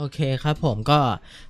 โอเคครับผมก็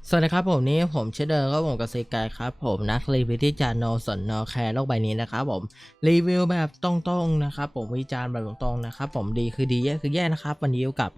สวัสดีครับผมนี่ผมเชเดอร์ก็ผมกับเซกายครับผมนักรีวิวที่จะโนสนโนแคร์โลกใบนี้นะครับผมรีวิวแบบตรงๆนะครับผมวิจารณ์แบบตรงๆนะครับผมดีคือดีแย่คือแย่นะครับวันนี้อยู่กับ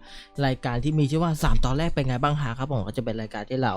รายการที่มีชื่อว่า 3 ตอนแรกเป็นไงบ้างฮะครับผมก็จะเป็นรายการที่เรา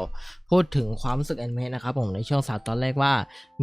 พูดถึงความรู้สึกแอนเมะนะครับผมในช่วง 3 ตอนแรกว่า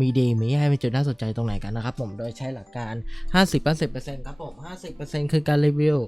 มีดีมีแย่มีจุดน่าสนใจตรงไหนกันนะครับผมโดยใช้หลักการ 50-50%ครับผม50%คือการรีวิว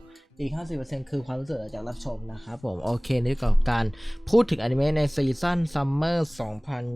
อีก 50%คือความรู้สึกจากรับชมนะครับผม โอเคนี่กับการพูดถึงอนิเมะในซีซั่นซัมเมอร์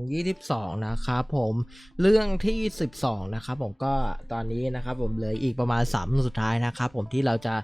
2022 นะครับผมเรื่องที่ 12 นะครับผมก็ตอนนี้นะครับผมเหลืออีกประมาณ3เรื่องสุดท้ายนะครับผมที่เราจะ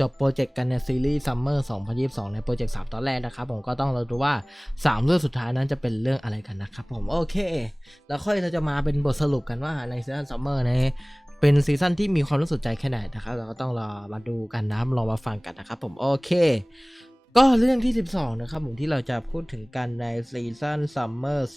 จบโปรเจกต์กันในซีรีส์ซัมเมอร์2022 ในโปรเจกต์ 3 ตอนแรกนะครับผมก็ต้องเราดูว่า 3 เรื่องสุดท้ายนั้นจะเป็นเรื่องอะไรกันนะครับผม โอเค แล้วค่อยเราจะมาเป็นบทสรุปกันว่าในซีซั่นซัมเมอร์ใน เป็นซีซั่นที่มีความรู้สนใจแค่ไหนนะครับ เราก็ต้องรอมาดูกันนะลองมาฟังกันนะครับ ผมโอเค ก็เรื่องที่ 12 นะครับผมที่เราจะพูดถึงกันในซีซั่นซัมเมอร์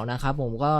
2022 นะครับผมก็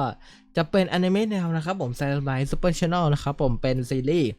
จะเป็นอนิเมะแนวนะครับผม s a ซ b ไ y Super Channel นะครับผมเป็นซีรีส์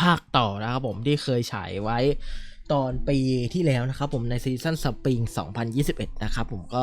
ภาคต่อนะครับผมที่เคยฉายไว้ ตอนปีที่แล้วนะครับผมในซีซั่นสปริง 2021 นะครับผมก็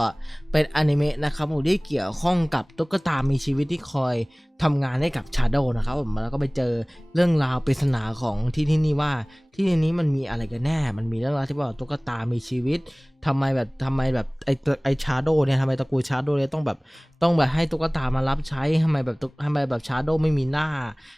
เป็นอนิเมะนะครับผมที่เกี่ยวข้องกับตุ๊กตา มีชีวิตที่คอยทำงานให้กับชาโดนะครับผมแล้วก็ไปเจอเรื่องราวปริศนาของที่ที่นี่ว่า ที่ในนี้มันมีอะไรกันแน่ มันมีเรื่องราวที่ว่าตุ๊กตามีชีวิตทำไมแบบทำไมแบบไอตัวไอชาโดเนี่ยทำไมตระกูลชาโดเนี่ยต้องแบบต้องแบบให้ตุ๊กตามารับใช้ทำไมแบบตุ๊กทำไมแบบชาโดไม่มีหน้า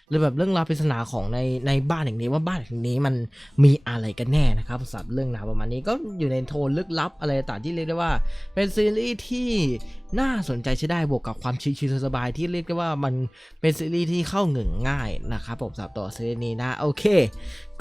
หรือแบบเรื่องราวปริศนาของในในบ้านแห่งนี้ว่าบ้านแห่งนี้มันมีอะไรกันแน่นะครับสำหรับเรื่องราวประมาณนี้ก็อยู่ในโทนลึกลับอะไรต่างๆที่เรียกได้ว่า เป็นซีรีส์ที่น่าสนใจใช้ได้บวกกับความชิลๆสบายที่เรียกได้ว่ามันเป็นซีรีส์ที่เข้าหงึงง่ายนะครับผมสำหรับตัวซีรีส์นี้นะโอเค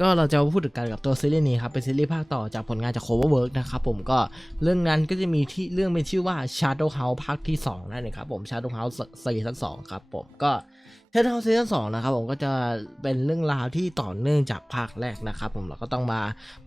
ก็เราจะพูดถึงกันกับตัวซีรีส์นี้ครับเป็นซีรีส์ภาคต่อจากผลงานจาก Coverwork นะครับผมก็เรื่องนั้นก็จะมีที่เรื่องเป็นชื่อว่า Shadow House ภาคที่2นั่นเองครับผม Shadow House ซีซั่น2ครับผมก็ Shadow House ซีซั่น2นะครับผมก็จะเป็นเรื่องราวที่ต่อเนื่องจากภาคแรกนะครับผมเราก็ต้องมา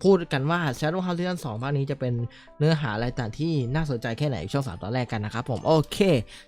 พูดกันว่า Shadow House ซีซั่น2ภาคนี้จะเป็นเนื้อหาอะไรต่างที่น่าสนใจแค่ไหนช่วง3ตอนแรกกันนะครับผม โอเค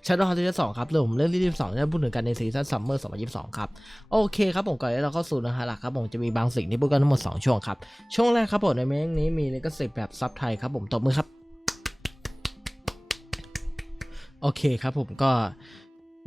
Shadow House ซีซั่น2ครับเรื่องเรื่องที่22จะพูดถึงกันในซีซั่น Summer 2022ครับ โอเคครับผมก่อนที่เราเข้าสู่เนื้อหาหลักครับผมจะมีบางสิ่งที่พูดกันทั้งหมด2ช่วงครับช่วงแรกครับผมในเมงนี้มีลิขสิทธิ์แบบซับไทยครับผมตบมือครับโอเคครับผมก็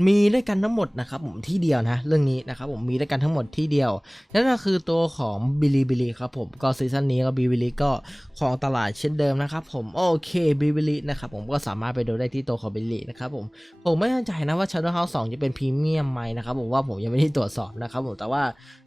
มีด้วยกันทั้งหมดนะครับผมที่เดียวนะ เรื่องนี้นะครับผมมีด้วยกันทั้งหมดที่เดียวนั่นก็คือตัวของบิลีบิลีครับผมก็ซีซั่นนี้ก็บิลีบิลีก็ของตลาดเช่นเดิมนะครับผมโอเคบิบิลีนะครับผมก็สามารถไปดูได้ที่ตัวของบิลีนะครับผมผมไม่แน่ใจนะว่า Shadow House 2 จะเป็นพรีเมียมไหมนะครับผมว่าผมยังไม่ได้ตรวจสอบนะครับผมแต่ว่า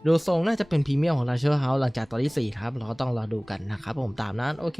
ดูทรงน่าจะเป็นพรีเมียมของ Shadow House หลังจากตอนที่4ครับเราก็ต้องรอดูกันนะครับผมตามนั้นโอเค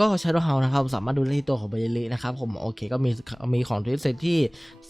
ก็ Shadow House นะครับสามารถดูได้ที่ตัวของเบลลี่นะครับผมโอเคก็มีมีของทวิสเซตที่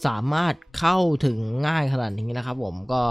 สามารถเข้าถึงง่ายขนาดนี้นะครับผมก็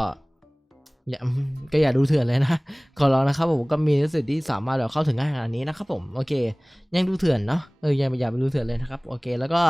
อย่าก็อย่าดูเถื่อนเลยนะ ขอร้องนะครับผมก็มีทวิสเซตที่สามารถแบบเข้าถึงง่ายขนาดนี้นะครับผมโอเค ยังดูเถื่อนเนาะเอออย่าอย่าไปดูเถื่อนเลยนะครับโอเค แล้วก็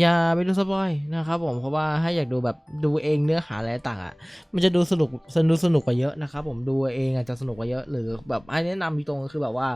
อย่าไปดูสปอยนะครับผมเพราะว่าให้อยากดูแบบดูเองเนื้อหาอะไรต่างอะมันจะดูสนุกสนุกสนุกกว่าเยอะนะครับผมดูเองอาจจะสนุกกว่าเยอะหรือแบบให้แนะนำตรงก็คือแบบว่า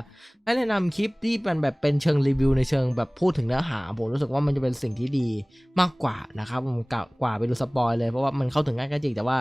ให้แนะนำคลิปที่เป็นแบบเป็นเชิงรีวิวในเชิงแบบพูดถึงเนื้อหาผมรู้สึกว่ามันจะเป็นสิ่งที่ดีมากกว่านะครับผมกกว่าไปดูสปอยเลยเพราะว่ามันเข้าถึงง่ายก็จริงแต่ว่า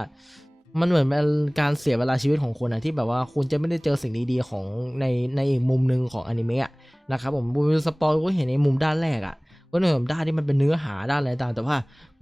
มันเหมือนเป็นการเสียเวลาชีวิตของคุณนะที่แบบว่าคุณจะไม่ได้เจอสิ่งดีๆของในในอีกมุมหนึ่งของอนิเมะนะครับผมดูสปอยก็เห็นในมุมด้านแรกอะ ก็ในมุมด้านที่มันเป็นเนื้อหาด้านอะไรต่างแต่ว่า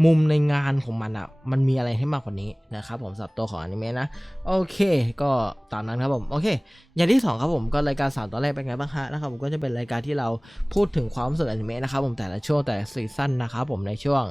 มุมในงานของมันอะมันมีอะไรให้มากกว่านี้นะครับผมสำหรับตัวของอนิเมะนะ โอเคก็ตามนั้นครับผม โอเค อย่างที่สองครับผมก็รายการสามตอนแรกเป็นไงบ้างฮะนะครับผมก็จะเป็นรายการที่เราพูดถึงความรู้สึกอนิเมะนะครับผมแต่ละช่วงแต่ซีซั่นนะครับผมในช่วง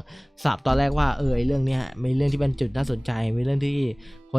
สามตอนแรกว่าเออไอเรื่องเนี้ยมีเรื่องที่เป็นจุดน่าสนใจมีเรื่องที่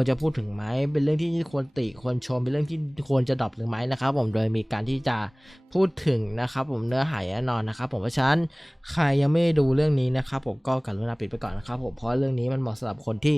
ควรจะพูดถึงไหมเป็นเรื่องที่ควรติควรชมเป็นเรื่องที่ควรจะดรอปหรือไม่นะครับ ผมโดยมีการที่จะพูดถึงนะครับ ผมเนื้อหาแน่นอนนะครับผมเพราะฉะนั้นใครยังไม่ดูเรื่องนี้นะครับผมก็กรุณาปิดไปก่อนนะครับผมเพราะเรื่องนี้มันเหมาะสำหรับคนที่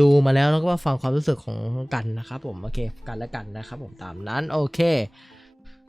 ดูมาแล้วแล้วก็มาฟังความรู้สึกของกันนะครับ ผมโอเคกันและกันนะครับ ผมตามนั้นโอเค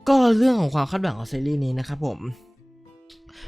ก็เรื่องของความคาดหวังของซีรีส์นี้นะครับผม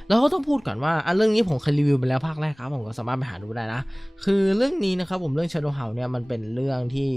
เราก็ต้องพูดก่อนว่าอันเรื่องนี้ผมเคยรีวิวไปแล้วภาคแรกครับผมก็สามารถไปหาดูได้นะ คือเรื่องนี้นะครับผมเรื่อง Shadow House เนี่ยมันเป็นเรื่องที่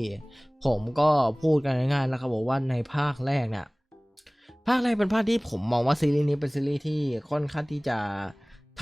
ผมก็พูดกันง่ายๆแล้วครับว่าในภาคแรกเนี่ยภาคแรกเป็นภาคที่ผมมองว่าซีรีส์นี้เป็นซีรีส์ที่ค่อนข้างที่จะ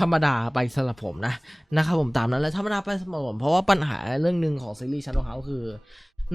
ธรรมดาไปสำหรับผมนะนะครับผมตามนั้นและธรรมดาไปสำหรับผมเพราะว่าปัญหาเรื่องหนึ่งของซีรีส์ Shadow House คือ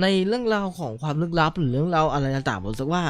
ในเรื่องราวของความลึกลับ หรือเรื่องราวอะไรต่างๆผมรู้สึกว่า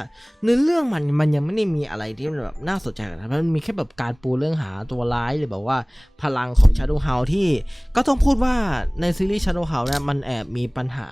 เนื้อเรื่องมันมันยังไม่ได้มีอะไรที่มันแบบน่าสนใจนะมันมีแค่แบบการปูเรื่องหาตัวร้ายหรือแบบว่าพลังของ Shadow h o u s ที่ก็ต้องพูดว่าในซีรีส์ Shadow h o u s เนี่ยมันแอบมีปัญหา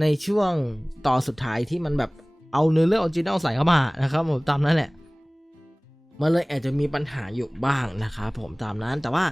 ในช่วงต่อสุดท้ายที่มันแบบเอาเนื้อเรื่องออริจินัลใส่เข้ามานะครับผมตามนั้นแหละ มันเลยอาจจะมีปัญหาอยู่บ้างนะครับผมตามนั้นแต่ว่า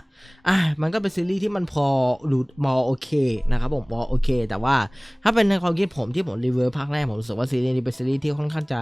อะมันก็เป็นซีรีส์ที่มันพอดูมอโอเคนะครับผมมอโอเค แต่ว่าถ้าเป็นในความคิดผมที่ผมรีวิวภาคแรกผมรู้สึกว่าซีรีส์นี้เป็นซีรีส์ที่ค่อนข้างจะ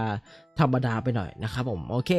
ธรรมดาไปหน่อยนะครับผมโอเค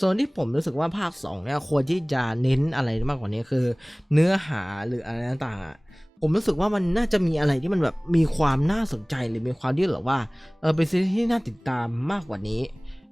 ส่วนที่ผมรู้สึกว่าภาค2เนี่ยควรที่จะเน้นอะไรมากกว่านี้คือ เนื้อหาหรืออะไรต่างๆผมรู้สึกว่ามันน่าจะมีอะไรที่มันแบบมีความน่าสนใจหรือมีความที่แบบว่าเออเป็นซีรีส์ที่น่าติดตามมากกว่านี้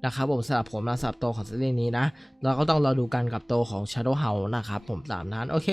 นะครับผมสำหรับผมนะสำหรับตัวของซีรีส์นี้นะ เราก็ต้องรอดูกันกับตัวของ Shadow House นะครับผมตามนั้นโอเค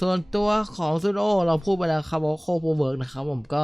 ส่วนตัวของซูโรเราพูดไปแล้วครับว่า cover work นะครับผมก็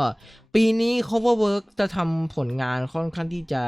ปีนี้ cover work จะทำผลงานค่อนข้างที่จะ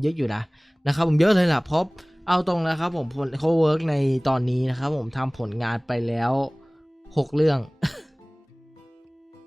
เยอะอยู่นะนะครับผมเยอะเลยล่ะเพราะเอาตรงนะครับผมผล cover work ในตอนนี้นะครับผมทำผลงานไปแล้ว 6 เรื่อง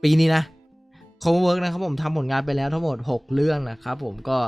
ปีนี้นะ cover work นะครับผมทำผลงานไปแล้วทั้งหมด 6 เรื่องนะครับผมก็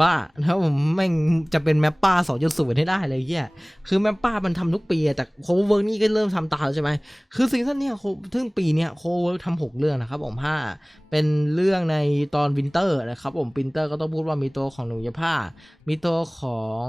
บ้านะครับผมแม่งจะเป็นแมปป้า2.0ให้ได้เลยเหี้ยคือแมปป้ามันทำทุกปีแต่โคเวิร์กนี่ก็เริ่มทำตาแล้วใช่ไหมคือซีซั่นเนี้ยโคซึ่งปีเนี้ยโคเวิร์กทำหกเรื่องนะครับผมห้าเป็นเรื่องในตอนวินเตอร์นะครับผมวินเตอร์ก็ต้องพูดว่ามีตัวของหนูยาผ้า มีตัวของ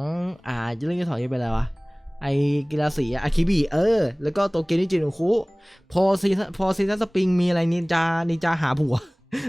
อ่าเรื่องที่สองจะเป็นอะไรวะไอกีฬาสีอาคิบิเออ แล้วก็ตัวเกนิจินุคุพอซีซั่นพอซีซั่นสปริงมีอะไรนินจานินจาหาผัว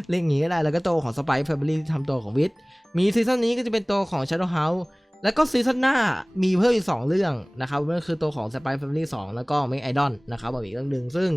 เรียกองงี้ก็ได้แล้วก็ตัวของสไปซ์แฟมิลี่ที่ทำตัวของวิท มีซีซั่นนี้ก็จะเป็นตัวของ Shadow House แล้วก็ซีซั่นหน้ามีเพิ่มอีก 2 เรื่องนะครับนั่นคือตัวของ Spy Family 2 แล้วก็ Make Idol นะครับอีกเรื่องหนึ่งซึ่ง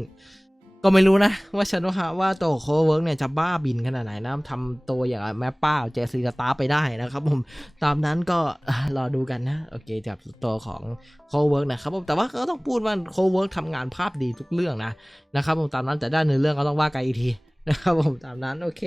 ก็ไม่รู้นะ ว่า Shadow House ว่าตัวโคเวิร์กเนี่ยจะบ้าบินขนาดไหนนะทำตัวอย่างแมปป้าเจซีสตาร์ไปได้นะครับผมตามนั้นก็รอดูกันนะ โอเคจากตัวของโคเวิร์กนะครับผมแต่ว่าก็ต้องพูดว่าโคเวิร์กทำงานภาพดีทุกเรื่องนะนะครับผมตามนั้นแต่ด้านเนื้อเรื่องก็ต้องว่ากันอีกทีนะครับผมตามนั้นโอเค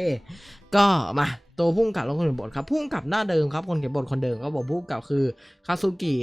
ก็มา ตัวพุ่งกับแล้วคนเขียนบทครับพุ่งกับหน้าเดิมครับคนเขียนบทคนเดิมครับผมพุ่งกับคือคาซุกิ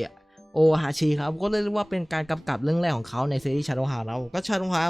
โอฮาชิครับก็เรียกว่าเป็นการกำกับเรื่องแรกของเขาในซีรีส์ชาโดฮาแล้วก็ชาโดฮา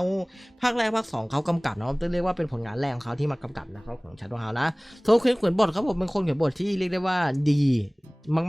ภาคแรกภาคสองเขากำกับนะต้องเรียกว่าเป็นผลงานแรกของเขาที่มากำกับนะครับของชาโดฮานะตัวคนเขียนบทครับผมเป็นคนเขียนบทที่เรียกได้ว่าดี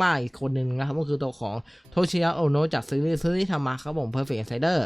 มากๆอีกคนหนึ่งนะครับก็คือตัวของโทชิยะโอโนะจากซีรีส์ซีรีส์ธรรมะครับผม Perfect Insider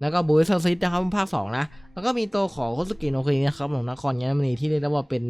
แล้วก็บูเอสซิตนะครับภาคสองนะแล้วก็มีตัวของโคสกิโนคุนะครับของนครยานมณีที่เรียกได้ว่าเป็น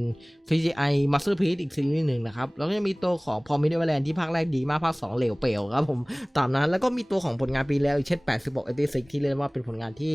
CGI Masterpiece อีกซีรีส์หนึ่งนะครับแล้วก็ยังมีตัวของพอมิเดอร์แลนด์ที่ภาคแรกดีมากภาค2เหลวเปลวครับผมตามนั้นแล้วก็มีตัวของผลงานปีแล้วอีกเช่น86 86ที่เรียกว่าเป็นผลงานที่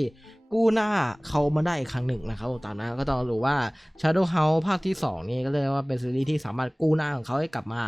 กู้หน้าเขามาได้อีกครั้งหนึ่งนะครับตามนั้นก็ต้องรู้ว่า Shadow House ภาคที่ 2 นี่ก็เลยกว่าเป็นซีรีส์ที่สามารถกู้หน้าของเขาให้กลับมา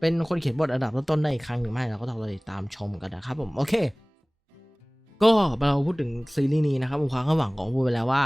เป็นคนเขียนบทอันดับต้นๆได้อีกครั้งหนึ่งไหมเราก็ต้องติดตามชมกันนะครับผมโอเค ก็เราพูดถึงซีรีส์นี้นะครับผมความคาดหวังของผมไปแล้วว่า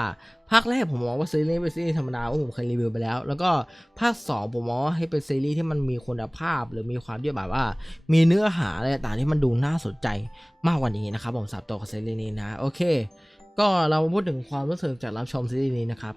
ภาคแรกผมมองว่าซีรีส์เป็นซีรีส์ธรรมดาว่าผมเคยรีวิวไปแล้ว แล้วก็ภาค 2 ผมมองว่าให้เป็นซีรีส์ที่มันมีคุณภาพ หรือมีความที่แบบว่า มีเนื้อหาอะไรต่างที่มันดูน่าสนใจมากกว่านี้นะครับผมสับตัวของซีรีส์นี้นะโอเค ก็เรามาพูดถึงความรู้สึกจากรับชมซีรีส์นี้นะครับ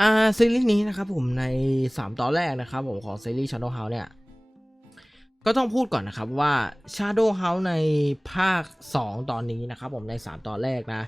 อ่าซีรีส์นี้นะครับผมใน 3 ตอนแรกนะครับผมของซีรีส์ Shadow House เนี่ย ก็ต้องพูดก่อนนะครับว่า Shadow House ในภาค 2 ตอนนี้นะครับผมใน 3 ตอนแรกนะ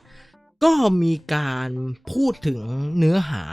ก็มีการพูดถึงเนื้อหา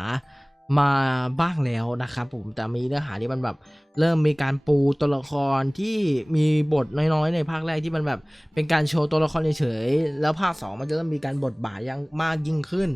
มาบ้างแล้วนะครับผมแต่มีเนื้อหาที่มันแบบเริ่มมีการปูตัวละครที่มีบทน้อยๆ ในภาคแรกที่มันแบบเป็นการโชว์ตัวละครเฉยๆแล้วภาค 2 มันจะเริ่มมีการบทบาทยังมากยิ่งขึ้น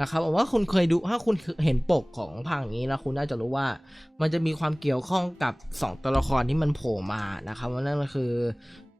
นะครับผมว่าคุณเคยดูถ้าคุณเห็นปกของภาคนี้แล้วคุณน่าจะรู้ว่า มันจะมีความเกี่ยวข้องกับ 2 ตัวละครที่มันโผล่มานะครับว่านั่นก็คือ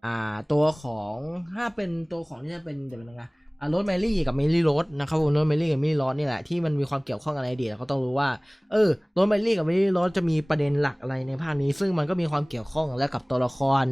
อ่าตัวของถ้าเป็นตัวของที่จะเป็นเดี๋ยวเป็นยังไง โรสแมรี่กับเมลี่โรสนะครับผมโรสแมรี่กับเมลี่โรสนี่แหละที่มันมีความเกี่ยวข้องกันในอดีตเขาต้องรู้ว่าเออโรสแมรี่กับเมลี่โรสจะมีประเด็นหลักอะไรในภาคนี้ ซึ่งมันก็มีความเกี่ยวข้องและกับตัวละคร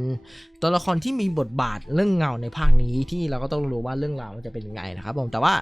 ตัวละครที่มีบทบาทเรื่องเงาในภาคนี้ที่เราก็ต้องรู้ว่าเรื่องราวมันจะเป็นยังไงนะครับผมแต่ว่า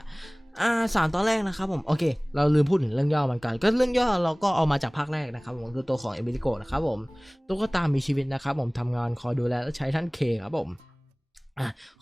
อ่าสามตอนแรกนะครับผมโอเค เราลืมพูดถึงเรื่องย่อมันกันก็เรื่องย่อเราก็เอามาจากภาคแรกนะครับผมคือตัวของเอมิลิโกนะครับผมตุ๊กตามีชีวิตนะครับผมทำงานคอยดูแลและใช้ท่านเคครับผม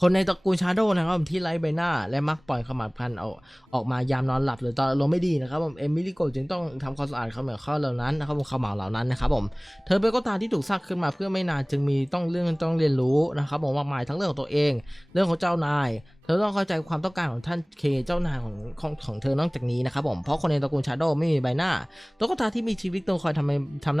คนในตระกูลชาโดนะครับผมที่ไร้ใบหน้า และมักปล่อยขมัดพันเอาออกมายามนอนหลับหรือตอนอารมณ์ไม่ดีนะครับผมเอมิลิโกจึงต้องทำความสะอาดขมเหลวข้าวเหล่านั้นนะครับผมขมเหลาเหล่านั้นนะครับผมเธอเป็นก็ตาที่ถูกสร้างขึ้นมาเพื่อไม่นานจึงมีต้องเรื่องต้องเรียนรู้นะครับผมมากมายทั้งเรื่องของตัวเอง เรื่องของเจ้านาย เธอต้องเข้าใจความต้องการของท่านเคเจ้านายของของของเธอนอกจากนี้นะครับผมเพราะคนในตระกูลชาโดไม่มีใบหน้าตุ๊กตาที่มีชีวิตต้องคอยทำทำห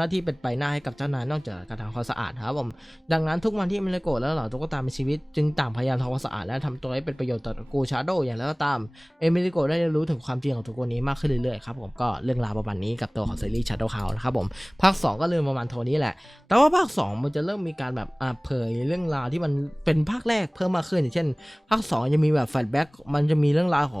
น้าที่เป็นใบหน้าให้กับเจ้านายนอกจากการทำความสะอาดครับผมดังนั้นทุกวันที่มิเลโกะและเหล่าตุ๊กตามีชีวิต จึงต่างพยายามทำความสะอาดและทำตัวให้เป็นประโยชน์ต่อตระกูลชาโดอย่างไรก็ตามเอมิลิโกะได้เรียนรู้ถึงความจริงของตัวคนนี้มากขึ้นเรื่อยๆครับผมก็เรื่องราวประมาณนี้กับตัวของซีรีส์ชาโดว์เฮานะครับผมภาค 2 ก็เริ่มประมาณโทนี้แหละ แต่ว่าภาค 2 มันจะเริ่มมีการแบบเผยเรื่องราวที่มันเป็นภาคแรกเพิ่มมากขึ้นอย่างเช่น ภาค 2จะมีแบบแฟลชแบ็กมันจะมีเรื่องราวขอ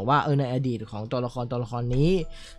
งว่าเออในอดีตของตัวละครตัวละครนี้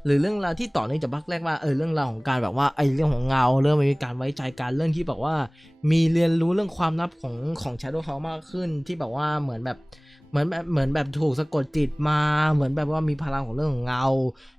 หรือเรื่องราวที่ต่อเนื่องจากภาคแรกว่าเออเรื่องราวของการแบบว่าไอเรื่องของเงาเรื่องมีการไว้ใจกันเรื่องที่แบบว่า มีเรียนรู้เรื่องความลับของของ Shadow House มากขึ้นที่แบบว่าเหมือนแบบเหมือนแบบเหมือนแบบถูกสะกดจิตมาเหมือนแบบว่ามีพลังของเรื่องของเงา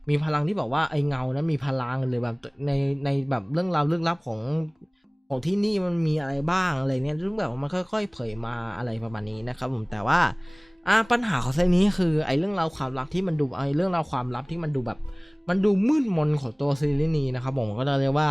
มีพลังที่บอกว่าไอเงานั้นมีพลังหรือแบบในในแบบเรื่องราวลึกลับของของที่นี่มันมีอะไรบ้างอะไรเนี่ยซึ่งแบบมันค่อย ๆ เผยมาอะไรประมาณนี้นะครับผมแต่ว่า อ่าปัญหาของเซตนี้คือไอ้เรื่องราวความลับที่มันดูไอ้เรื่องราวความลับที่มันดูแบบ มันดูมืดมนของตัวซีรีส์นี้นะครับผมก็จะเรียกว่า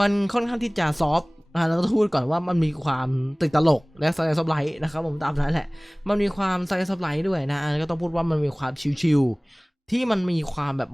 มันค่อนข้างที่จะซอฟต์อ่าเราต้องพูดก่อนว่ามันมีความติดตลกและไซส์ซับไลท์นะครับผมตามนั้นแหละ มันมีความไซส์ซับไลท์ด้วยนะอ่าก็ต้องพูดว่ามันมีความชิวๆที่มันมีความแบบ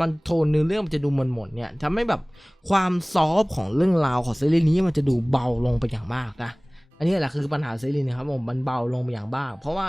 มันโทนเนื้อเรื่องมันจะดูหม่นๆเนี่ยทำให้แบบความซอฟต์ของเรื่องราวของซีรีส์นี้มันจะดูเบาลงไปอย่างมากนะอันนี้แหละคือปัญหาซีรีส์นะครับผมมันเบาลงไปอย่างมากเพราะว่า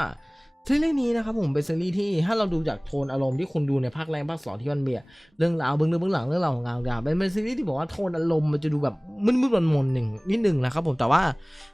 ซีรีส์นี้นะครับผมเป็นซีรีส์ที่ถ้าเราดูจากโทนอารมณ์ที่คุณดูในภาคแรกภาคสองที่มันเมียเรื่องราวเบื้องลึกเบื้องหลังเรื่องราวของงานกาเป็นเป็นซีรีส์ที่บอกว่าโทนอารมณ์มันจะดูแบบมึนๆมนๆหนึ่งนิดหนึ่งนะครับผมแต่ว่า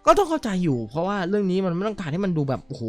ก็ต้องเข้าใจอยู่ เพราะว่าเรื่องนี้มันไม่ต้องการให้มันดูแบบโอ้โห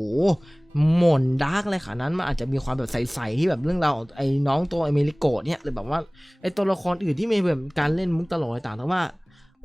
หม่นดาร์กอะไรขนาดนั้นมันอาจจะมีความแบบใสๆที่แบบเรื่องราวไอ้น้องตัวอเมริโกเนี่ยหรือแบบว่าไอ้ตัวละครอื่นที่มีแบบการเล่นมุกตลกต่างๆแต่ว่า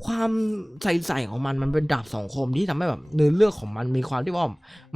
ความใสๆของมันมันเป็นดาบสองคมที่ทำให้แบบเนื้อเรื่องของมันมีความที่ว่า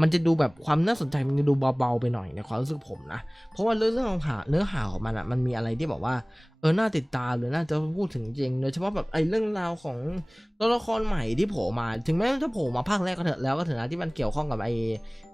มันจะดูแบบความน่าสนใจมันจะดูเบาๆไปหน่อยในความรู้สึกผมนะเพราะว่าเรื่องเรื่องของหาเนื้อหาของมันอะมันมีอะไรที่บอกว่า เออ น่าติดตามหรือน่าจะพูดถึงจริง โดยเฉพาะแบบไอ้เรื่องราวของตัวละครใหม่ที่โผล่มา ถึงแม้จะโผล่มาภาคแรกก็เถอะแล้วก็เถอะนะที่มันเกี่ยวข้องกับไอ้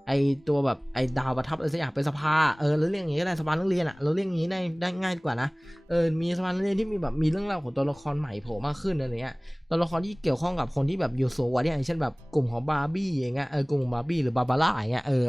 ไอ้ตัวแบบไอ้ดาวประทับอะไรสักอย่างเป็นสภา เออแล้วเรียกอย่างนี้ก็ได้สภานักเรียนอะเราเรียกองนี้ได้ได้ง่ายกว่านะ เออ มีสภานักเรียนที่มีแบบมีเรื่องราวของตัวละครใหม่โผล่มากขึ้นอะไรเงี้ย ตัวละครที่เกี่ยวข้องกับคนที่แบบอยู่สูงกว่าเนี่ยอย่างเช่นแบบกลุ่มของบาร์บี้อย่างเงี้ย เออกลุ่มบาร์บี้หรือบาบาร่าอย่างเงี้ย เออ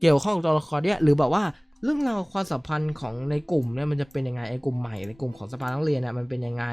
เกี่ยวข้องตัวละครเนี่ยหรือแบบว่า เรื่องราวความสัมพันธ์ของในกลุ่มเนี่ยมันจะเป็นยังไงไอ้กลุ่มใหม่ในกลุ่มของสภานักเรียนเนี่ยมันเป็นยังไง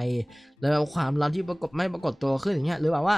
แล้วความลับที่ปรากฏไม่ปรากฏตัวขึ้นอย่างเงี้ยหรือแบบว่า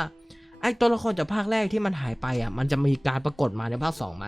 ไอ้ตัวละครจากภาคแรกที่มันหายไปอะมันจะมีการปรากฏมาในภาคสองไหม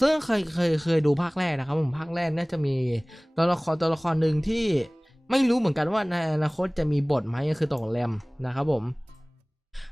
ซึ่งเคยเคยเคยดูภาคแรกนะครับผมภาคแรกน่าจะมีตัวละครตัวละครหนึ่งที่ไม่รู้เหมือนกันว่าในอนาคตจะมีบทไหมก็คือตัวของแรมนะครับผม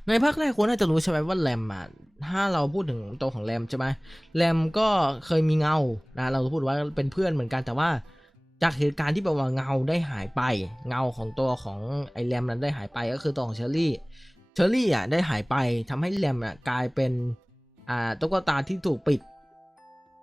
ในภาคแรกคุณน่าจะรู้ใช่ไหมว่าแรมอะถ้าเราพูดถึงตัวของแรมใช่ไหมแรมก็เคยมีเงานะเราพูดว่าเป็นเพื่อนเหมือนกันแต่ว่า จากเหตุการณ์ที่แบบว่าเงาได้หายไป เงาของตัวของไอแรมนั้นได้หายไปก็คือตัวของเชอรี่เชอรี่อะได้หายไปทำให้แรมอะกลายเป็นอ่าตุ๊กตาที่ถูกปิด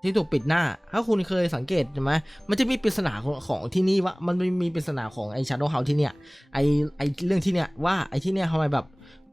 ที่ถูกปิดหน้า ถ้าคุณเคยสังเกตใช่ไหมมันจะมีปริศนาของของที่นี่ว่ามันมีปริศนาของไอชาร์โดเฮาที่เนี่ยไอไอเรื่องที่เนี่ยว่าไอที่เนี่ยทำไมแบบ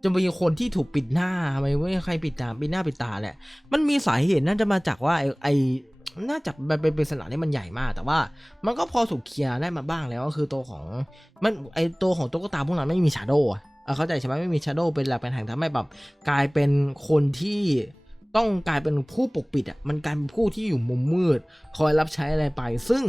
จะมีคนที่ถูกปิดหน้าทำไมไม่ใครปิดตาปิดหน้าปิดตาเนี่ยมันมีสาเหตุน่าจะมาจากว่าไอไอน่าจะมันเป็นปริศนาที่มันใหญ่มาก แต่ว่ามันก็พอถูกเคลียร์ได้มาบ้างแล้วก็คือตัวของมันไอตัวของตุ๊กตาพวกนั้นไม่มีชาร์โดอะเข้าใจใช่ไหมไม่มีชาร์โดเป็นหลักเป็นแห่งทำให้แบบกลายเป็นคนที่ต้องกลายเป็นผู้ปกปิดอะมันกลายเป็นผู้ที่อยู่มุมมืด คอยรับใช้อะไรไป ซึ่ง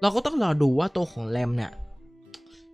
เราก็ต้องรอดูว่าตัวของแรมเนี่ย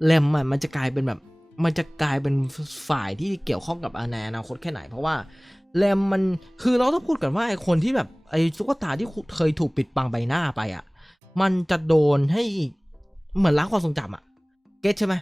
แรมมันมันจะกลายเป็นแบบ มันจะกลายเป็นฝ่ายที่เกี่ยวข้องกับอานาคตแค่ไหน เพราะว่าแรมมันคือเราต้องพูดกันว่าไอคนที่แบบไอตุ๊กตาที่เคยถูกปิดบังใบหน้าไปอะ มันจะโดนให้เหมือนล้างความทรงจำอะ เก็ตใช่ไหม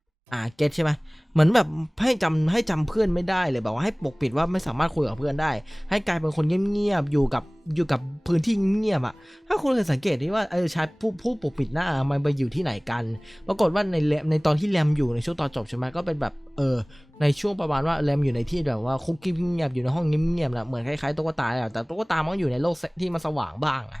อ่าเก็ตใช่ไหมเหมือนแบบให้จำให้จำเพื่อนไม่ได้เลยแบบว่าให้ปกปิดว่าไม่สามารถคุยกับเพื่อนได้ ให้กลายเป็นคนเงียบๆอยู่กับ อยู่กับพื้นที่เงียบอะถ้าคุณเคยสังเกตที่ว่าเออชายผู้ผู้ปกปิดหน้ามันไปอยู่ที่ไหนกัน ปรากฏว่าในแรมในตอนที่แรมอยู่ในช่วงตอนจบใช่ไหมก็เป็นแบบเออในช่วงประมาณว่าแรมอยู่ในที่แบบว่าคุกกี้เงียบอยู่ในห้องเงียบๆนะเหมือนคล้ายๆตุ๊กตาอะแต่ตุ๊กตามันอยู่ในโลกที่มันสว่างบ้างอะ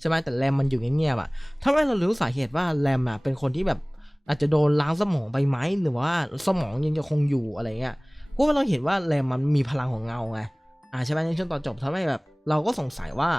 ใช่ไหมแต่แรมมันอยู่เงียบๆอะถ้าไม่เรารู้สาเหตุว่าแรมอะเป็นคนที่แบบอาจจะโดนล้างสมองไปไหมหรือว่าสมองยังจะคงอยู่อะไรเงี้ยเพราะว่าเราเห็นว่าแรมมันมีพลังของเงาไงอ่าใช่ไหมในช่วงตอนจบทำให้แบบ เราก็สงสัยว่า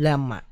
แรมอะ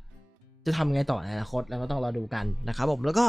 จะทำไงต่อในอนาคตแล้วก็ต้องรอดูกันนะครับผมแล้วก็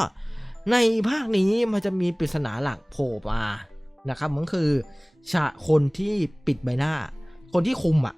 ในภาคนี้มันจะมีปริศนาหลักโผล่มานะครับมันคือชะคนที่ปิดใบหน้า คนที่คุมอะ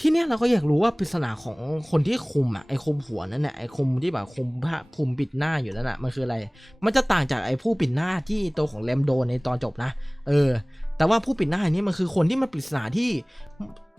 ที่เนี้ยเราก็อยากรู้ว่าปริศนาของคนที่คุมอะไอ้คุมหัวนั่นแหละไอ้คุมที่แบบคุมผ้าคุมปิดหน้าอยู่นั่นแหะมันคืออะไร มันจะต่างจากไอ้ผู้ปิดหน้าที่ตัวของแรมโดนในตอนจบนะ เออ แต่ว่าผู้ปิดหน้าอันนี้มันคือคนที่มันปริศนาที่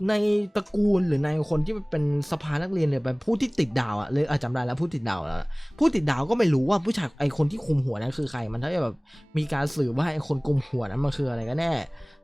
ในตระกูลหรือในคนที่เป็นสภานักเรียนเนี่ยเป็นผู้ที่ติดดาวอะเลยอาจจำได้แล้วผู้ติดดาวแล้วผู้ติดดาวก็ไม่รู้ว่าผู้ชายไอ้คนที่คุมหัวนั้นคือใคร มันถ้าแบบมีการสืบว่าไอ้คนกุมหัวนั้นมันคืออะไรกันแน่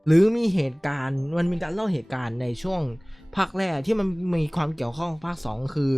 หรือมีเหตุการณ์มันมีการเล่าเหตุการณ์ในช่วงภาคแรกที่มันมีความเกี่ยวข้องภาคสองคือ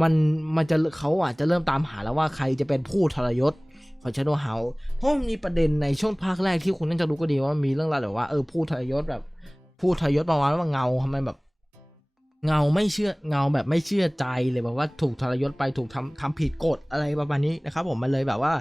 มันมันจะเขาอะจะเริ่มตามหาแล้วว่าใครจะเป็นผู้ทรยศ ของ Shadow House เพราะมันมีประเด็นในช่วงภาคแรกที่คุณน่าจะรู้ก็ดีว่ามีเรื่องราวแบบว่าเออผู้ทรยศแบบผู้ทรยศประมาณว่าเงาทำไมแบบเงาไม่เชื่อเงาแบบไม่เชื่อใจเลยแบบว่าถูกทรยศไปถูกทำทำผิดกฎอะไรประมาณนี้นะครับ ผมมันเลยแบบว่า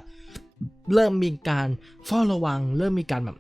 เริ่มมีการเฝ้าระวัง เริ่มมีการแบบ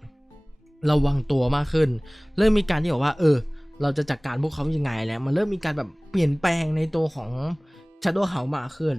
ระวังตัวมากขึ้น เริ่มมีการที่บอกว่า เออ เราจะจัดการพวกเขายังไงแล้วมันเริ่มมีการแบบเปลี่ยนแปลงในตัวของ Shadow h o u s มากขึ้น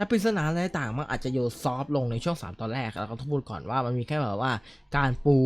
และปริศนาอะไรต่างมันอาจจะโยซอฟลงในช่วง 3 ตอนแรกเราก็ต้องพูดก่อนว่ามันมีแค่แบบว่าการปู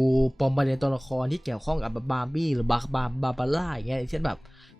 ปมประเด็นตัวละครที่เกี่ยวข้องกับบาร์บี้หรือบาบาร์บาร์บาร่าอย่างเงี้ยเช่นแบบ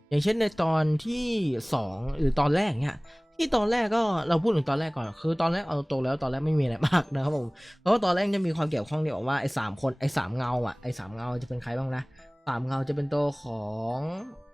อย่างเช่นในตอนที่ 2 หรือตอนแรกเนี่ยที่ตอนแรกก็เราพูดถึงตอนแรกก่อน คือตอนแรกเอาตรงแล้วตอนแรกไม่มีอะไรมากนะครับผมเพราะว่าตอนแรกจะมีความเกี่ยวข้องเนี่ยบอกว่าไอ้สามคนไอ้สามเงาอะไอ้สามเงาจะเป็นใครบ้างนะสามเงาจะเป็นตัวของ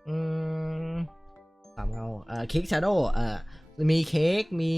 อืมสามเงาเอ่อค้กชาโดเอ่อ มีเค้กมี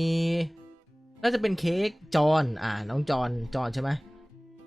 น่าจะเป็นเค้กจอนอ่าน้องจอนจอนใช่ไหม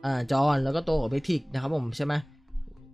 อ่าจอนแล้วก็ตัวของเบทิกนะครับผมใช่ไหม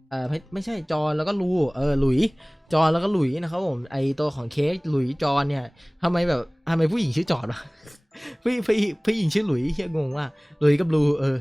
เออไม่ไม่ใช่จอนแล้วก็ลูเออหลุยจอนแล้วก็หลุยนะครับผมไอตัวของเค้กหลุยจอนเนี่ยทำไมแบบทำไมผู้หญิงชื่อจอนวะผู้ผู้ผู้หญิงชื่อหลุยเฮียงงว่าหลุยกับลูเออ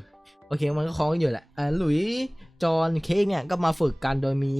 โอเคมันก็คล้องกันอยู่แหละอ่าหลุยจอนเค้กเนี่ยก็มาฝึกกันโดยมี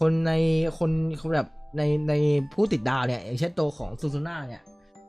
คนในคนคนแบบ ในในผู้ติดดาวเนี่ยอย่างเช่นตัวของซูซูน่าเนี่ย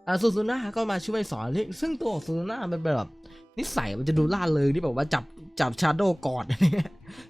อ่าซูซูน่าก็มาช่วยสอนซึ่งตัวของซูซูน่ามันเป็นแบบนิสัยมันจะดูล่าเริงที่แบบว่าจับจับชาโดก่อน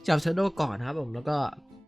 จับชาโดว์ก่อนครับผมแล้วก็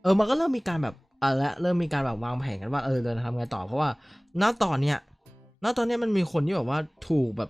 เออมันก็เริ่มมีการแบบอะและเริ่มมีการแบบวางแผนกันว่าเออเราจะทำไงต่อเพราะว่าณตอนเนี้ยณตอนเนี้ยมันมีคนที่แบบว่าถูกแบบ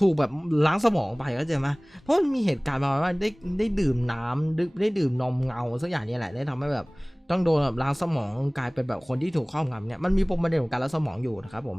ถูกแบบล้างสมองไปก็จอไหมเพราะมันมีเหตุการณ์ประมาณว่าได้ได้ดื่มน้ำได้ได้ดื่มนมเงาสักอย่างนี้แหละได้ทำให้แบบ ต้องโดนแบบล้างสมองกลายเป็นแบบคนที่ถูกครอบงำเนี่ยมันมีปมประเด็นของการล้างสมองอยู่นะครับผม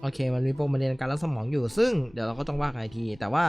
โอเค มันมีปมประเด็นการล้างสมองอยู่ ซึ่งเดี๋ยวเราก็ต้องว่ากันที แต่ว่า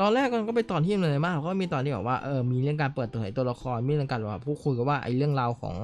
ตอนแรกมันก็เป็นตอนที่เลยมากเพรามีตอนที่แบบว่าเออมีเรื่องการเปิดตัวตัวละครมีเรื่องการแบบพูดคุยกันว่าไอ้เรื่องราวของ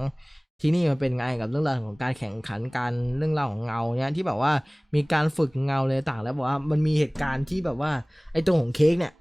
ที่นี่มันเป็นไงกับเรื่องราวของการแข่งขันการเรื่องราวของเงาเนี่ยที่แบบว่ามีการฝึกเงาเลยต่างแล้วบอกว่ามันมีเหตุการณ์ที่แบบว่าไอ้ตัวของเค้กเนี่ย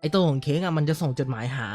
ไอ้ตัวของเค้กอะมันจะส่งจดหมายหา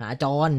หาจอน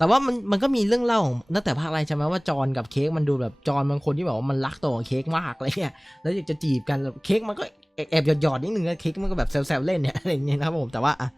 แต่ว่ามันมันก็มีเรื่องเล่าของตั้งแต่ภาคไรใช่ไหมว่าจอนกับเค้กมันดูแบบจอนบางคนที่แบบว่ามันรักตัวของเค้กมากอะไรเนี่ยแล้วอยากจะจีบกันเค้กมันก็แอบหยอดหยอดๆนิดนึงนะเค้กมันก็แบบแซวๆเล่นเนี่ยอะไรเงี้ยนะครับผมแต่ว่าอะ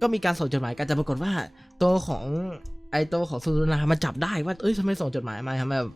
ก็มีการส่งจดหมายกันแต่ปรากฏว่าตัวของไอตัวของซูซูนามาจับได้ว่าเอ้ยทำไมส่งจดหมายมาทำไมแบบ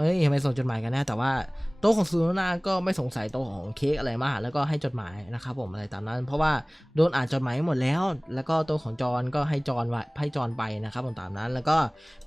เอ้ยทำไมส่งจดหมายกันแน่แต่ว่าโตัวของซูซูนาก็ไม่สงสัยโตัวของเค้กอะไรมากแล้วก็ให้จดหมายนะครับผมอะไรตามนั้น เพราะว่าโดนอ่านจดหมายหมดแล้ว แล้วก็โตัวของจอนก็ให้จอนไว้ให้จอนไปนะครับผมตามนั้น แล้วก็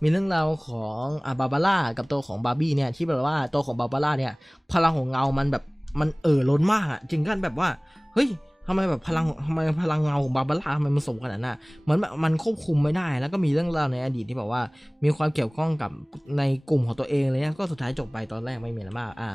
มีเรื่องราวของอ่าบาบาร่ากับโตัวของบาร์บี้เนี่ยที่แบบว่าโตัวของบาบาร่าเนี่ยพลังของเงามันแบบมันเอ่อล้นมากอะจริงกันแบบว่าเฮ้ย ทำไมแบบพลังทำไมพลังเงาของบาบาร่าทำไมมันสูงขนาดนั้นอะเหมือนแบบมันควบคุมไม่ได้ แล้วก็มีเรื่องราวในอดีตที่แบบว่า มีความเกี่ยวข้องกับในกลุ่มของตัวเองเลยนะก็สุดท้ายจบไปตอนแรกไม่มีอะไรมาก อะ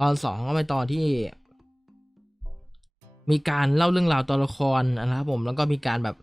ตอนสองก็ไปตอนที่มีการเล่าเรื่องราวตัวละครนะครับผมแล้วก็มีการแบบ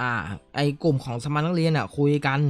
อ่า ไอกลุ่มของสมานักเรียนอะ คุยกัน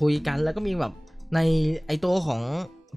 คุยกันแล้วก็มีแบบในไอตัวของ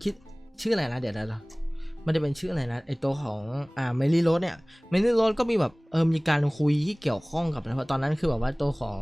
คิดชื่ออะไรนะเดี๋ยวเดี๋ยวเดี๋ยวมันจะเป็นชื่ออะไรนะไอตัวของอ่าเมลี่โรสเนี่ยเมลี่โรสก็มีแบบเออมีการคุยที่เกี่ยวข้องกับเพราะตอนนั้นคือแบบว่าตัวของ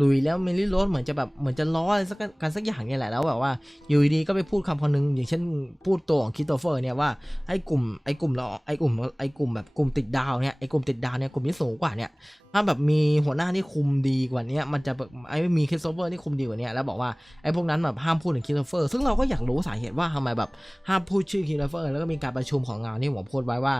ลุยแล้วเมลี่โรสเหมือนจะแบบเหมือนจะล้ออะไรสักกันสักอย่างเนี่ยแหละแล้วแบบว่าอยู่ดีๆก็ไปพูดคำคนนึงอย่างเช่นพูดตัวของคิโตเฟอร์เนี่ยว่าไอ้กลุ่มไอ้กลุ่มเราไอ้กลุ่มไอ้กลุ่มแบบกลุ่มติดดาวเนี่ยไอ้กลุ่มติดดาวเนี่ยกลุ่มที่สูงกว่าเนี่ยถ้าแบบมีหัวหน้าที่คุมดีกว่านี้มันจะแบบไอ้มีคิโตเฟอร์ที่คุมดีกว่านี้แล้วบอกว่าไอ้พวกนั้นแบบห้ามพูดถึงคิโตเฟอร์ซึ่งเราก็อยากรู้สาเหตุว่าทำไมแบบห้ามพูดชื่อคิโตเฟอร์แล้วก็มีการประชุมของงานที่ผมพูดไว้ว่า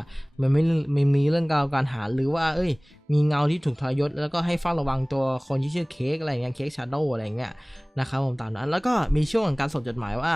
มันไม่ไม่มีเรื่องการหาหรือว่าเอ้ย มีเงาที่ถูกทรยศ แล้วก็ให้เฝ้าระวังตัวคนที่ชื่อเค้กอะไรเงี้ยเค้กชาโดอะไรเงี้ยนะครับผมตามนั้นแล้วก็มีช่วงของการส่งจดหมายว่า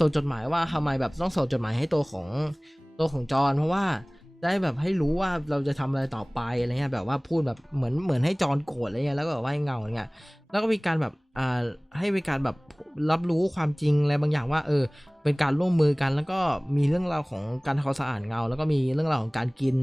ส่งจดหมายว่าทำไมแบบต้องส่งจดหมายให้ตัวของตัวของจอนเพราะว่าได้แบบให้รู้ว่าเราจะทำอะไรต่อไปอะไรเงี้ยแบบว่าพูดแบบเหมือนเหมือนให้จอนโกรธอะไรเงี้ยแล้วก็แบบว่าเงาอะไรเงี้ยแล้วก็มีการแบบอ่าให้มีการแบบรับรู้ความจริงอะไรบางอย่างว่าเออเป็นการร่วมมือกัน แล้วก็มีเรื่องราวของการทำความสะอาดเงา แล้วก็มีเรื่องราวของการกิน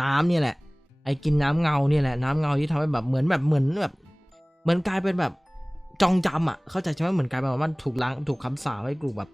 น้ำเนี่ยแหละ ไอ้กินน้ำเงาเนี่ยแหละน้ำเงาที่ทำให้แบบเหมือนแบบเหมือนแบบเหมือนกลายเป็นแบบจองจำอะ เข้าใจใช่ไหมเหมือนกลายเป็นว่ามันถูกล้างถูกคำสาปให้กลุ่มแบบ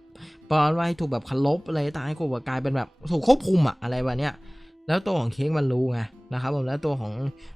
ประมาณว่าให้ถูกแบบเคารพอะไรต่างให้กลุ่มแบบกลายเป็นแบบถูกควบคุมอะอะไรแบบเนี้ยแล้วตัวของเค้กมันรู้ไงนะครับผมแล้วตัวของ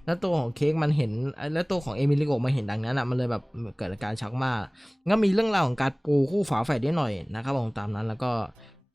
แล้วตัวของเค้กมันเห็นแล้วตัวของเอมิลิโกะมาเห็นดังนั้นอะมันเลยแบบเกิดอาการชักมากก็มีเรื่องราวของการปูคู่ฝาแฝดได้หน่อยนะครับผมตามนั้นแล้วก็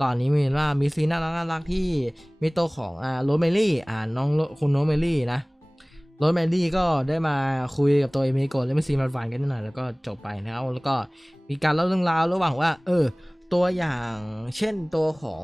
ตอนนี้มีว่ามีซีนน่ารักน่ารักที่มีตัวของอ่าโรเมลี่อ่าน้องคุณโรเมลี่นะโรสแมรี่ก็ได้มาคุยกับตัวเอเมโกะแล้วมีซีนหวานๆกันนิดหน่อยแล้วก็จบไปนะครับแล้วก็มีการเล่าเรื่องราวระหว่างว่า เออ ตัวอย่างเช่นตัวของ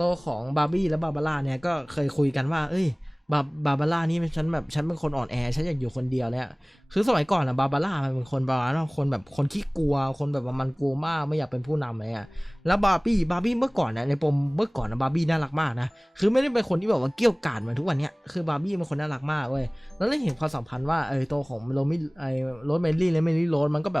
ตัวของบาร์บี้และบาบาร่าเนี่ยก็เคยคุยกันว่า เอ้ย บาบาบาร่านี่ฉันแบบฉันเป็นคนอ่อนแอฉันอยากอยู่คนเดียวเนี่ยคือสมัยก่อนอะบาบาร่ามันเป็นคนประมาณว่าคนแบบคนขี้กลัว คนแบบมันกลัวมากไม่อยากเป็นผู้นำอะไรอะแล้วบาร์บี้บาร์บี้เมื่อก่อนนะในปมเมื่อก่อนนะบาร์บี้น่ารักมากนะคือไม่ได้เป็นคนที่แบบว่าเกี้ยวกาดเหมือนทุกวันเนี้ยคือบาร์บี้เป็นคนน่ารักมากเว้ยแล้วได้เห็นความสัมพันธ์ว่าเออตัวของโรมิไอโรสเมลี่และเมลี่โรสมันก็แบ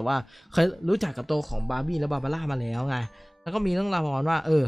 บว่าเคยรู้จักกับตัวของบาร์บี้และบาบาร่ามาแล้วไงแล้วก็มีเรื่องราวประมาณว่าเออ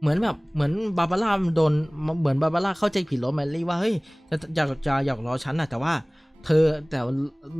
เหมือนแบบเหมือนบาบาร่าโดนเหมือนบาบาร่าเข้าใจผิดโรสเมลี่ว่าเฮ้ยจะอยากจะอยากรอฉันนะแต่ว่าเธอแต่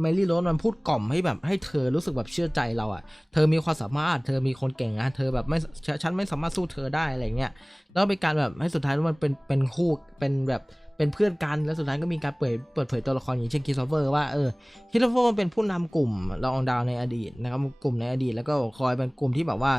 เมลี่โรสมันพูดกล่อมให้แบบให้เธอรู้สึกแบบเชื่อใจเราอะ่ะ เธอมีความสามารถ เธอมีคนเก่งนะเธอแบบไม่ฉันไม่สามารถสู้เธอได้อะไรเงี้ยแล้วเป็นการแบบให้สุดท้ายมันเป็นเป็นคู่เป็นแบบเป็นเพื่อนกันแล้วสุดท้ายก็มีการเปิดเปิดเผยตัวละครอย่างเช่นคิสโตเฟอร์ว่าเออคิสโตเฟอร์มันเป็นผู้นำกลุ่มละอองดาวในอดีตนะครับกลุ่มในอดีตแล้วก็คอยเป็นกลุ่มที่แบบว่า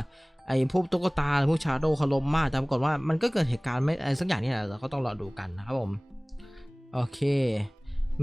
ไอ้พวกตุ๊กตาพวกชาโดว์เคารพมากแต่ปรากฏว่ามันก็เกิดเหตุการณ์ไม่อะไรสักอย่างนี่แหละเราก็ต้องรอดูกันนะครับผมโอเค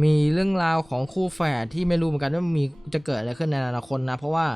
มีเรื่องราวของคู่แฝดที่ไม่รู้เหมือนกันว่ามีจะเกิดอะไรขึ้นในอนาคตนะ เพราะว่า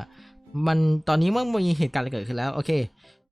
มันตอนนี้มันมีเหตุการณ์อะไรเกิดขึ้นแล้วโอเค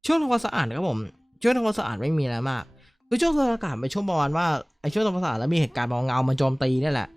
ช่วงทำความสะอาดครับผมช่วงทำความสะอาดไม่มีอะไรมากคือช่วงทำความสะอาดเป็นช่วงประมาณว่าไอ้ช่วงทำความสะอาดแล้วมีเหตุการณ์มองเงามาโจมตีนี่แหละ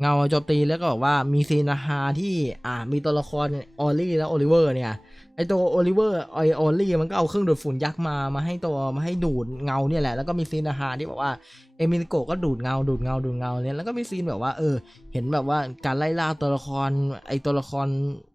เงามาโจมตีแล้วก็บอกว่ามีซีนาฮาที่อ่ามีตัวละครออลลี่และโอลิเวอร์เนี่ย ไอตัวโอลิเวอร์ไอออลลี่มันก็เอาเครื่องดูดฝุ่นยักษ์มามาให้ตัวมาให้ดูดเงาเนี่ยแหละแล้วก็มีซีนอาฮารที่บอกว่าเอมิลโกก็ดูดเงาดูดเงาดูดเงาเนี่ยแล้วก็มีซีนแบบว่าเออ เห็นแบบว่าการไล่ล่าตัวละคร ไอตัวละคร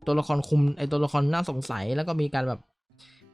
ตัวละครคุมไอตัวละครน่าสงสัยแล้วก็มีการแบบ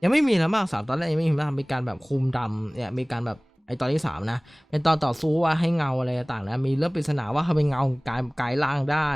ยังไม่มีแล้วมากสามตอนแรกยังไม่มีมากมีการแบบคุมดำเนี่ยมีการแบบไอตอนที่สามนะเป็นตอนต่อสู้ว่าให้เงาอะไรต่างนะมีเรื่องปริศนาว่าเขาเป็นเงากายกายล่างได้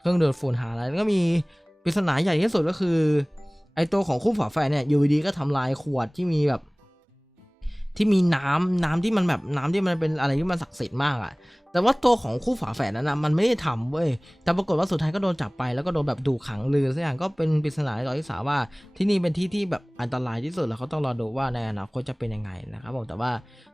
เครื่องดูดฝุ่นหาอะไรแล้วก็มีปริศนาใหญ่ที่สุดก็คือ ไอตัวของคู่ฝาแฝดเนี่ยอยู่ดีก็ทำลายขวดที่มีแบบ ที่มีน้ำน้ำที่มันแบบน้ำที่มันเป็นอะไรที่มันศักดิ์สิทธิ์มากอะแต่ว่าตัวของคู่ฝาแฝดนั้นนะมันไม่ได้ทำเว้ยแต่ปรากฏว่าสุดท้ายก็โดนจับไปแล้วก็โดนแบบดูขังลือสักอย่างก็เป็นปริศนาในตอนที่สาว่า ที่นี่เป็นที่ที่แบบอันตรายที่สุดแล้วเขาต้องรอดูว่าในอนาคตจะเป็นยังไงนะครับผมแต่ว่า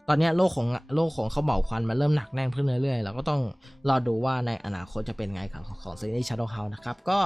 ตอนนี้โลกของโลกของเขาเหมาควันมันเริ่มหนักแน่นขึ้นเรื่อยๆเราก็ต้องรอดูว่าในอนาคตจะเป็นไงของของซีรีส์ Shadow House นะครับก็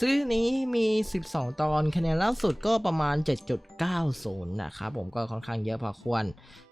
ซีรีส์นี้มี 12 ตอนคะแนนล่าสุดก็ประมาณ 7.90 นะครับผมก็ค่อนข้างเยอะพอควร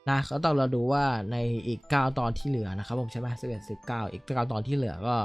นะก็ต้องเราดูว่าในอีก 9 ตอนที่เหลือนะครับผมใช่ไหมสิบเอ็ดสิบเก้าอีก 9 ตอนที่เหลือก็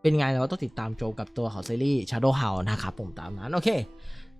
เป็นไงเราก็ต้องติดตามโจกับตัวของซีรีส์ Shadow House นะครับผมตามนั้น โอเค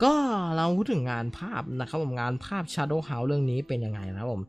ก็เราพูดถึงงานภาพนะครับผมงานภาพ Shadow House เรื่องนี้เป็นยังไงนะครับผม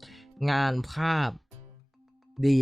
งานภาพดี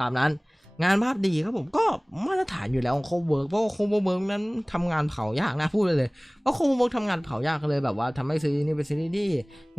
ตามนั้น งานภาพดีครับผมก็มาตรฐานอยู่แล้วของโคเวิร์กเพราะว่าโคเวิร์กนั้นทำงานเผายากนะพูดเลยเลยเพราะโคเวิร์กทำงานเผายากเลยแบบว่าทำให้ซีรีส์นี้เป็นซีรีส์ที่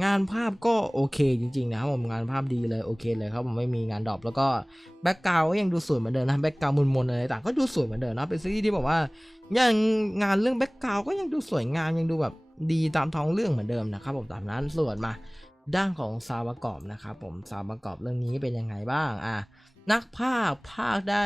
งานภาพก็โอเคจริงๆนะครับผมงานภาพดีเลยโอเคเลยครับผมไม่มีงานดรอปแล้วก็แบ็กกราวก็ยังดูสวยเหมือนเดิมนะแบ็กกราวมนๆอะไรต่างก็ดูสวยเหมือนเดิมนะเป็นซีรีส์ที่แบบว่ายังงานเรื่องแบ็กกราวก็ยังดูสวยงามยังดูแบบดีตามท้องเรื่องเหมือนเดิมนะครับผมตามนั้นส่วนมาด้านของซาวประกอบนะครับผมซาวประกอบเรื่องนี้เป็นยังไงบ้างอะ นักภาคภาคได้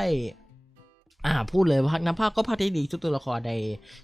อ่าพูดเลยว่านักภาคก็ภาคได้ดีทุกตัวละครใน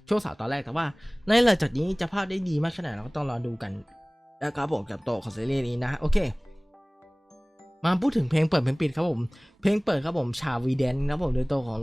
ช่วงสาวตอนแรกแต่ว่า ในหลังจากนี้จะภาคได้ดีมากขนาดไหนเราก็ต้องรอดูกันนะครับผมกับโตของซีรีส์นี้นะ โอเค มาพูดถึงเพลงเปิดเพลงปิดครับผม เพลงเปิดครับผมชาวีเดนครับผมโดยตัวของ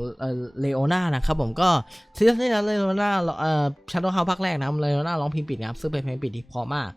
เลโอนานะครับผมก็ซีซั่นที่แล้วเลโอนาเอ่อชาโดว์เฮาภาคแรกนะครับเลโอนาร้องเพลงปิดนะครับซึ่งเป็นเพลงปิดที่เพราะมาก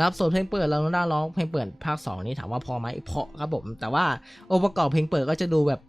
รับส่วนเพลงเปิดเราได้ร้องเพลงเปิดภาค 2 นี้ถามว่าพอไหมเพราะครับผม แต่ว่าองค์ประกอบเพลงเปิดก็จะดูแบบ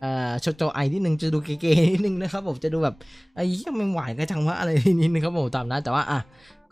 เอ่อโชโจไอนิดนึงจะดูเก๋ๆนิดนึงนะครับผมจะดูแบบไอ้ยังไม่ไหวก็จังว่าอะไรนิดนึงครับผมตามนั้นแต่ว่าอะ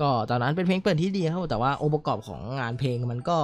ก็ตอนนั้นเป็นเพลงเปิดที่ดีครับแต่ว่าองค์ประกอบของงานเพลงมันก็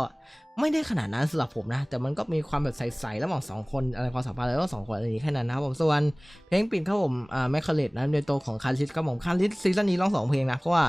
ไม่ได้ขนาดนั้นสำหรับผมนะ แต่มันก็มีความแบบใสๆระหว่างสองคนอะไรความสัมพันธ์แล้วก็สองคนอะไรอย่างนี้แค่นั้นนะครับผมส่วนเพลงปิดครับผมอ่าแมคคาเลตนะโดยตัวของคาริสครับผมคาริสซีซั่นนี้ร้องสองเพลงนะเพราะว่า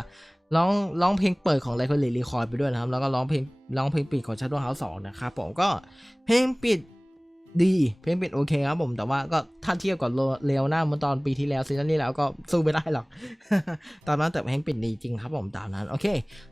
ร้องร้องเพลงเปิดของไลคอนเลรีคอร์ดไปด้วยนะครับแล้วก็ร้องเพลงร้องเพลงปิดของ Shadow House 2นะครับผมก็เพลงปิด ดีเพลงปิดโอเคครับผมแต่ว่าก็ถ้าเทียบกับเรียวหน้าเมื่อตอนปีที่แล้วซีซั่นนี้แล้วก็สู้ไม่ได้หรอก ตอนนั้นแต่เพลงปิดดีจริงครับผมตามนั้นโอเค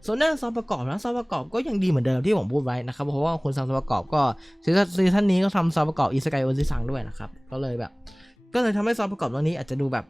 ส่วนด้านซอฟประกอบนะซอฟประกอบก็ยังดีเหมือนเดิมที่ผมพูดไว้นะครับเพราะว่าคุณทำซอฟประกอบก็ซีซั่นซีซั่นนี้ก็ทำซอฟประกอบอีสกายโอซิซังด้วยนะครับก็เลยแบบ ก็เลยทำให้ซอฟประกอบตรงนี้อาจจะดูแบบ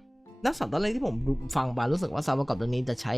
นักสัตว์ตอนแรกที่ผมฟังมารู้สึกว่าซอฟประกอบตรงนี้จะใช้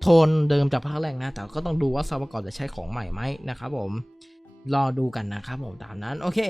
โทนเดิมจากภาคแรกนะ แต่ก็ต้องดูว่าซอฟประกอบจะใช้ของใหม่ไหมนะครับผม รอดูกันนะครับผมตามนั้น โอเค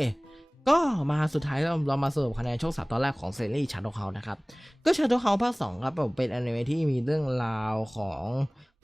ก็มาสุดท้ายเราเรามาสรุปคะแนนช่วงสามตอนแรกของซีรีส์ชาโดว์เฮานะครับ ก็ชาโดว์เฮาภาคสองครับผมเป็นอนิเมะที่มีเรื่องราวของ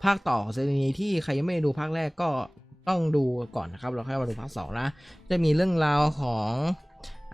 ภาคต่อของซีรีส์นี้ที่ใครยังไม่ด้ดูภาคแรกก็ต้องดูก่อนนะครับ เราค่อยมาดูภาคสองนะ จะมีเรื่องราวของ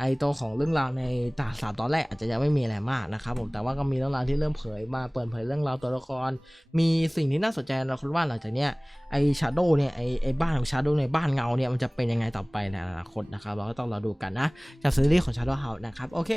ไอตัวของเรื่องราวในตาสามตอนแรกอาจจะยังไม่มีอะไรมากนะครับผมแต่ว่าก็มีเรื่องราวที่เริ่มเผยมาเปิดเผยเรื่องราวตัวละคร มีสิ่งที่น่าสนใจเราคิดว่าหลังจากเนี้ยไอชาโดว์เนี่ยไอไอบ้านของชาโดว์ในบ้านเงาเนี่ยมันจะเป็นยังไงต่อไปในอนาคตนะครับเราก็ต้องรอดูกันนะจากซีรีส์ของ Shadow House นะครับโอเค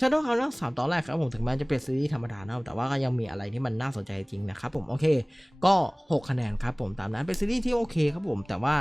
Shadow House ทั้งสามตอนแรกครับผมถึงแม้จะเป็นซีรีส์ธรรมดานะแต่ว่าก็ยังมีอะไรที่มันน่าสนใจจริงนะครับผมโอเค ก็ 6 คะแนนครับผมตามนั้นเป็นซีรีส์ที่โอเคครับผมแต่ว่า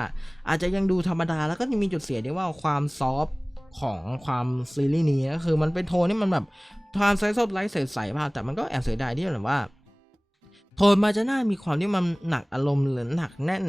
อาจจะยังดูธรรมดาแล้วก็มีจุดเสียที่ว่าความซอฟ ของความซีรีส์นี้ก็คือมันเป็นโทนที่มันแบบความไซส์สดไลท์ใสๆมากแต่มันก็แอบเสียดายที่แบบว่า โทนมาจะน่ามีความที่มันหนักอารมณ์หรือหนักแน่น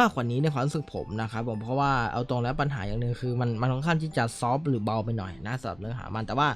มากกว่านี้ในความรู้สึกผมนะครับผมเพราะว่าเอาตรงแล้วปัญหาอย่างหนึ่งคือมันมันค่อนข้างที่จะซอฟหรือเบาไปหน่อยนะสำหรับเนื้อหามันแต่ว่า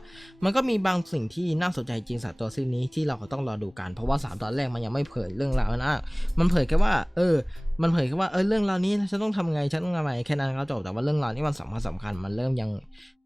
มันก็มีบางสิ่งที่น่าสนใจจริงสำหรับตัวซีรีส์นี้ที่เราก็ต้องรอดูกัน เพราะว่าสามตอนแรกมันยังไม่เผยเรื่องราวนะมันเผยแค่ว่า เออ มันเผยแค่ว่าเออเรื่องราวนี้ฉันต้องทำไงฉันต้องทำไงแค่นั้นก็จบแต่ว่าเรื่องราวนี้มันสำคัญสำคัญมันเริ่มยัง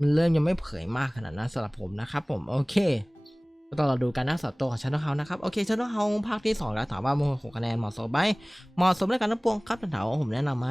มันเริ่มยังไม่เผยมากขนาดนั้นสำหรับผมนะครับผมโอเค ก็ต้องเราดูกันนะสับตัวของช n น e l เฮานะครับ โอเคช n น e l เฮาภาคที่ 2 แล้วถามว่าโมหกคะแนนเหมาะสมไหมเหมาะสมในการนับปวงครับถามว่าผมแนะนำไหม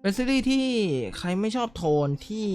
เป็นซีรีส์ที่ใครไม่ชอบโทนที่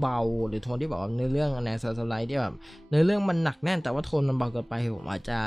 เบาๆ หรือโทนที่แบบว่าเนื้อเรื่องในสไลด์ที่แบบเนื้อเรื่องมันหนักแน่นแต่ว่าโทนมันเบาเกินไปผมอาจจะ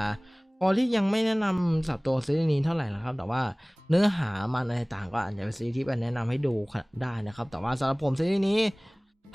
พอที่ยังไม่แนะนำสับตัวซีรีส์นี้เท่าไหร่นะครับ แต่ว่าเนื้อหามันอะไรต่างก็อาจจะเป็นซีรีส์ที่เป็นแนะนำให้ดูได้นะครับ แต่ว่าสำหรับผมซีรีส์นี้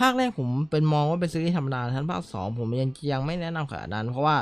ภาคแรกผมเป็นมองว่าเป็นซีรีส์ธรรมดาท่านภาคสองผมยังยังไม่แนะนำขนาดนั้น เพราะว่า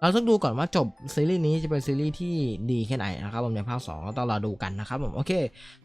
เราต้องดูก่อนว่าจบซีรีส์นี้จะเป็นซีรีส์ที่ดีแค่ไหนนะครับผมในภาค2ก็ต้องรอดูกันนะครับผมโอเค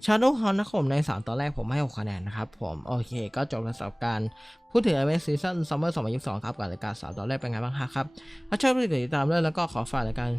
Shadow h o u n นะครับผมใน 3 ตอนแรกผมให้ 6 คะแนนนะครับผมโอเค ก็จบแล้วสำหรับการพูดถึง i อ s ซีซั่นซัมเมอร์2022 ครับกับรายการ3ตอนแรกเป็นไงบ้างครับ ถ้าชอบก็ติดตามด้วยแล้วก็ขอฝากรายการ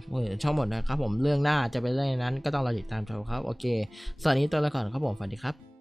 ช่องหมดนะครับผมเรื่องหน้าจะเป็นเรื่องนั้นก็ต้องรอติดตามชมครับโอเคสวัสดีตัวละครครับผมสวัสดีครับ